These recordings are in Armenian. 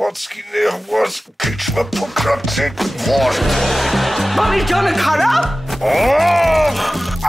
Եղվածքի նեղված քիչվա փոքրացեք ворդ։ Բավիճանը քարավ։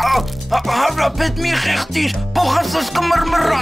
Ահա հանրապետ մի խեղտիր, փոխասս կմռմռա։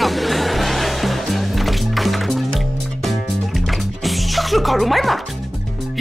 Ինչ նկարում այ մարդ։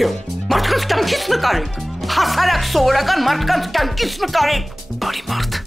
Եվ մարդկանց կյանքից նկարեք։ Հասարակ սովորական մարդկանց կյանքից նկարեք։ Բարի մարդ,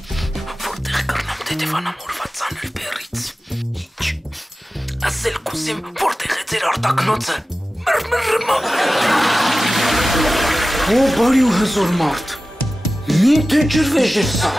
որտեղ կռնամ դեդևանամ օրվա ցաներ բերից։ Ասել կուսիմ, որտեղ է ձեր արտակնոցը։ Մրմռմա։ Օ, բարի ու հզոր մարդ։ Մի դե ջրվեժ է սա։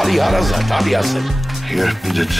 Արի հարազատ, արի ասեմ։ Երբ դեդ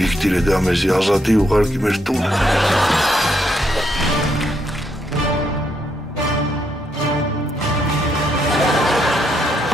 Վիկտորը դա մեզի ազատի ուղարկի մեր տուն։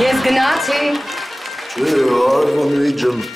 Ես գնացի։ Չէ, Արվանուի ջան։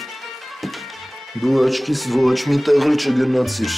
Դու աչքիս ոչ մի տեղի չգնացիր։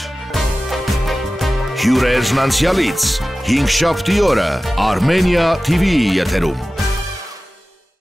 Հյուրերն անցյալից 5 շաբթի օրը Armenia TV-ի եթերում